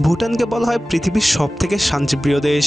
ভুটানকে বলা হয় পৃথিবীর সব থেকে শান্তিপ্রিয় দেশ,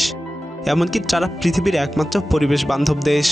এমনকি তারা পৃথিবীর একমাত্র পরিবেশ বান্ধব দেশ।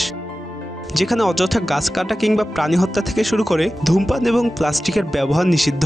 যেখানে অযথা গাছ কাটা কিংবা প্রাণী হত্যা থেকে শুরু করে ধূমপান এবং প্লাস্টিকের ব্যবহার নিষিদ্ধ।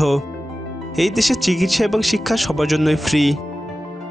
এই দেশে চিকিৎসা এবং শিক্ষা সবার জন্যই ফ্রি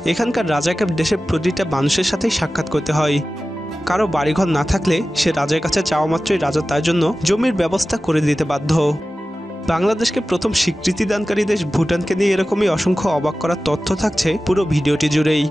এখানকার রাজাকে দেশের প্রতিটা মানুষের সাথেই সাক্ষাৎ করতে হয়। কারও বাড়িঘর না থাকলে সে রাজার কাছে চাওয়া মাত্রই রাজা তার জন্য জমির ব্যবস্থা করে দিতে বাধ্য। বাংলাদেশকে প্রথম স্বীকৃতি দানকারী দেশ ভুটানকে নিয়ে এরকমই অসংখ্য অবাক করার তথ্য থাকছে পুরো ভিডিওটি জুড়েই।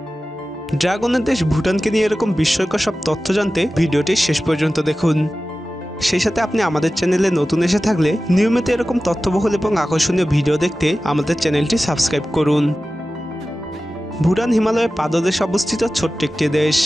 ড্রাগনের দেশ ভুটানকে নিয়ে এরকম বিস্ময়কর সব তথ্য জানতে ভিডিওটি শেষ পর্যন্ত দেখুন। সেই সাথে আপনি আমাদের চ্যানেলে নতুন এসে থাকলে নিয়মিত এরকম তথ্যবহুল এবং আকর্ষণীয় ভিডিও দেখতে আমাদের চ্যানেলটি সাবস্ক্রাইব করুন। ভুটান হিমালয়ের পাদদেশে অবস্থিত ছোট্ট একটি দেশ।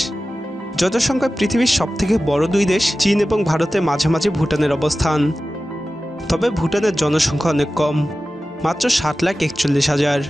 জনসংখ্যায় পৃথিবীর সবথেকে বড় দুই দেশ, চীন এবং ভারতের মাঝামাঝি ভুটানের অবস্থান। তবে ভুটানের জনসংখ্যা অনেক কম, মাত্র সাত লাখ একচল্লিশ হাজার।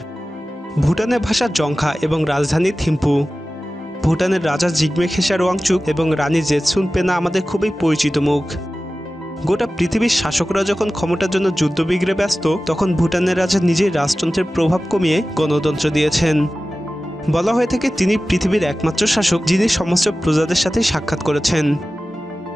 ভুটানের ভাষা জংখা এবং রাজধানী থিম্পু। ভুটানের রাজা জিগমে খেসার ওয়াংচুক এবং রানী জেতসুন পেনা আমাদের খুবই পরিচিত মুখ। গোটা পৃথিবীর শাসকরা যখন ক্ষমতার জন্য যুদ্ধবিগ্রে ব্যস্ত, তখন ভুটানের রাজা নিজেই রাজতন্ত্রের প্রভাব কমিয়ে গণতন্ত্র দিয়েছেন। বলা হয়ে থাকে, তিনি পৃথিবীর একমাত্র শাসক যিনি সমস্ত প্রজাদের সাথে সাক্ষাৎ করেছেন।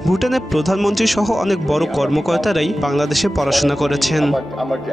ভুটানের প্রধানমন্ত্রী সহ অনেক বড় কর্মকর্তারাই বাংলাদেশে পড়াশোনা করেছেন।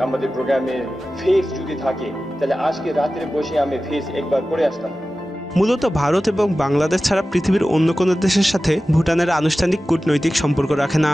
আমাদের প্রোগ্রামে ফেস যদি থাকে তাহলে আজকে রাত্রে বসে আমি ফেস একবার করে আসতাম। মূলত ভারত এবং বাংলাদেশ ছাড়া পৃথিবীর অন্য কোনো দেশের সাথে ভুটানের আনুষ্ঠানিক কূটনৈতিক সম্পর্ক রাখে না।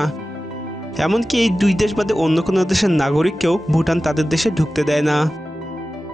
এমনকি এই দুই দেশ বাদে অন্য কোনো দেশের নাগরিককেও ভুটান তাদের দেশে ঢুকতে দেয় না।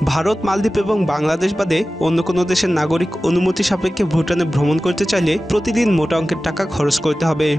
ভারত, মালদ্বীপ এবং বাংলাদেশ বাদে অন্য কোনো দেশের নাগরিক অনুমতি সাপেক্ষে ভুটানে ভ্রমণ করতে চাইলে প্রতিদিন মোটা অঙ্কের টাকা খরচ করতে হবে।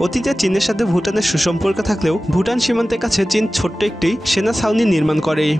অতীতে চীনের সাথে ভুটানের সুসম্পর্ক থাকলেও ভুটান সীমান্তের কাছে চীন ছোট্ট একটি সেনা ছাউনি নির্মাণ করে।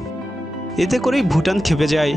এতে করেই ভুটান খেপে যায়।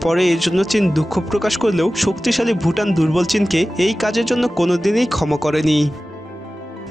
পরে এর জন্য চীন দুঃখ প্রকাশ করলেও শক্তিশালী ভুটান দুর্বল চীনকে এই কাজের জন্য কোনোদিনই ক্ষমা করেনি।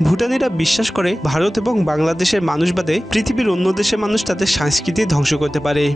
ভুটানিরা বিশ্বাস করে ভারত এবং বাংলাদেশের মানুষ বাদে পৃথিবীর অন্য দেশের মানুষ তাদের সংস্কৃতি ধ্বংস করতে পারে।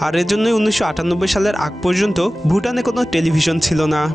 আর এর জন্যই উনিশশো সালের আগ পর্যন্ত ভুটানে কোনো টেলিভিশন ছিল না।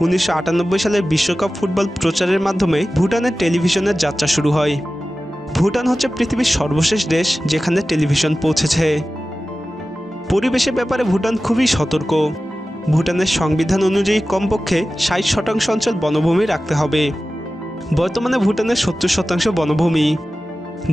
উনিশশো আটানব্বই সালের বিশ্বকাপ ফুটবল প্রচারের মাধ্যমে ভুটানের টেলিভিশনের যাত্রা শুরু হয়। ভুটান হচ্ছে পৃথিবীর সর্বশেষ দেশ যেখানে টেলিভিশন পৌঁছেছে। পরিবেশের ব্যাপারে ভুটান খুবই সতর্ক। ভুটানের সংবিধান অনুযায়ী কমপক্ষে ষাট শতাংশ অঞ্চল বনভূমি রাখতে হবে। বর্তমানে ভুটানের সত্তর শতাংশ বনভূমি।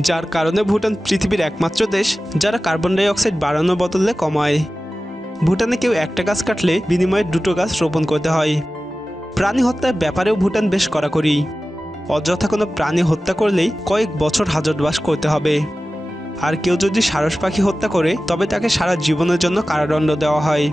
যার কারণে ভুটান পৃথিবীর একমাত্র দেশ, যারা কার্বন ডাই অক্সাইড বাড়ানোর বদলে কমায়। ভুটানে কেউ একটা গাছ কাটলে বিনিময়ে দুটো গাছ রোপণ করতে হয়। প্রাণী হত্যার ব্যাপারেও ভুটান বেশ কড়াকড়ি। অযথা কোনো প্রাণী হত্যা করলেই কয়েক বছর হাজতবাস করতে হবে। আর কেউ যদি সারস পাখি হত্যা করে, তবে তাকে সারা জীবনের জন্য কারাদণ্ড দেওয়া হয়।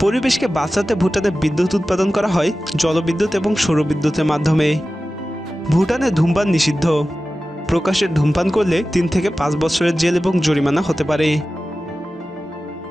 পরিবেশকে বাঁচাতে ভুটানে বিদ্যুৎ উৎপাদন করা হয় জলবিদ্যুৎ এবং সৌরবিদ্যুতের মাধ্যমে। ভুটানে ধূমপান নিষিদ্ধ। প্রকাশ্যে ধূমপান করলে তিন থেকে পাঁচ বছরের জেল এবং জরিমানা হতে পারে।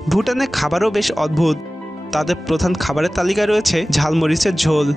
ভুটানে খাবারও বেশ অদ্ভুত। তাদের প্রধান খাবারের তালিকায় রয়েছে ঝালমরিচের ঝোল,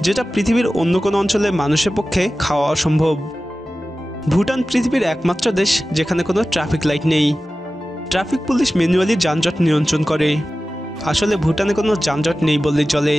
যেটা পৃথিবীর অন্য কোনো অঞ্চলের মানুষের পক্ষে খাওয়া অসম্ভব। ভুটান পৃথিবীর একমাত্র দেশ, যেখানে কোনো ট্রাফিক লাইট নেই। ট্রাফিক পুলিশ ম্যানুয়ালি যানজট নিয়ন্ত্রণ করে। আসলে ভুটানে কোনো যানজট নেই বললেই চলে।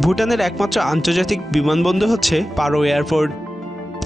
ভুটানের একমাত্র আন্তর্জাতিক বিমানবন্দর হচ্ছে পারো এয়ারপোর্ট।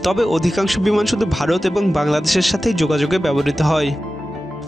তবে অধিকাংশ বিমান শুধু ভারত এবং বাংলাদেশের সাথেই যোগাযোগে ব্যবহৃত হয়।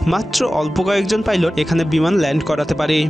মাত্র অল্প কয়েকজন পাইলট এখানে বিমান ল্যান্ড করাতে পারে।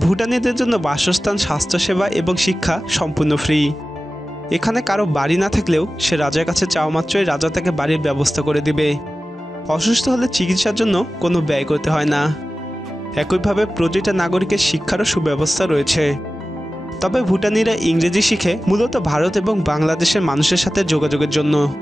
ভুটানিদের জন্য বাসস্থান, স্বাস্থ্যসেবা এবং শিক্ষা সম্পূর্ণ ফ্রি। এখানে কারও বাড়ি না থাকলেও সে রাজার কাছে চাওয়া মাত্রই রাজা তাকে বাড়ির ব্যবস্থা করে দিবে। অসুস্থ হলে চিকিৎসার জন্য কোনো ব্যয় করতে হয় না। একইভাবে প্রতিটা নাগরিকের শিক্ষারও সুব্যবস্থা রয়েছে। তবে ভুটানিরা ইংরেজি শিখে মূলত ভারত এবং বাংলাদেশের মানুষের সাথে যোগাযোগের জন্য।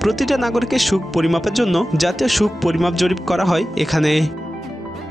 প্রতিটা নাগরিকের সুখ পরিমাপের জন্য জাতীয় সুখ পরিমাপ জরিপ করা হয় এখানে।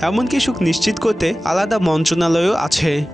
এমনকি সুখ নিশ্চিত করতে আলাদা মন্ত্রণালয়ও আছে।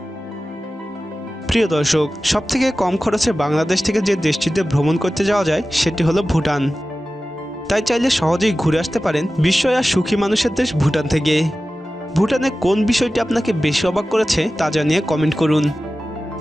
প্রিয় দর্শক, সবথেকে কম খরচে বাংলাদেশ থেকে যে দেশটিতে ভ্রমণ করতে যাওয়া যায় সেটি হলো ভুটান। তাই চাইলে সহজেই ঘুরে আসতে পারেন বিস্ময় আর সুখী মানুষের দেশ ভুটান থেকে। ভুটানে কোন বিষয়টি আপনাকে বেশি অবাক করেছে তা জানিয়ে কমেন্ট করুন।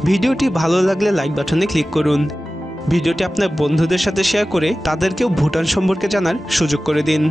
ভিডিওটি ভালো লাগলে লাইক বাটনে ক্লিক করুন। ভিডিওটি আপনার বন্ধুদের সাথে শেয়ার করে তাদেরকেও ভুটান সম্পর্কে জানার সুযোগ করে দিন।